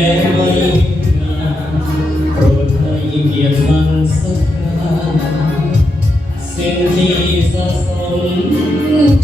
ไม่นานโปรดให้เกียนสักกาสิ่งที่สะสม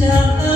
จาก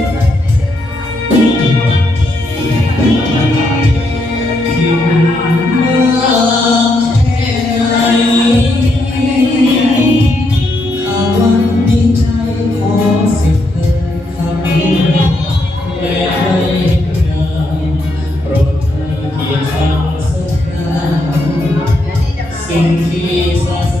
สิ่งที่สะส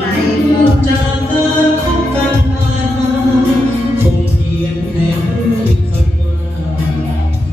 มจากการคบกันมาคงเขียนในด้วยคำว่า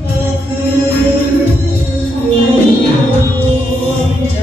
เธอคือดวงใจ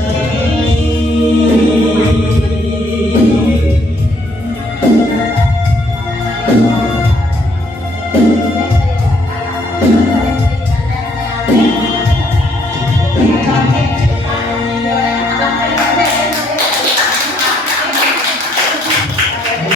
Thank.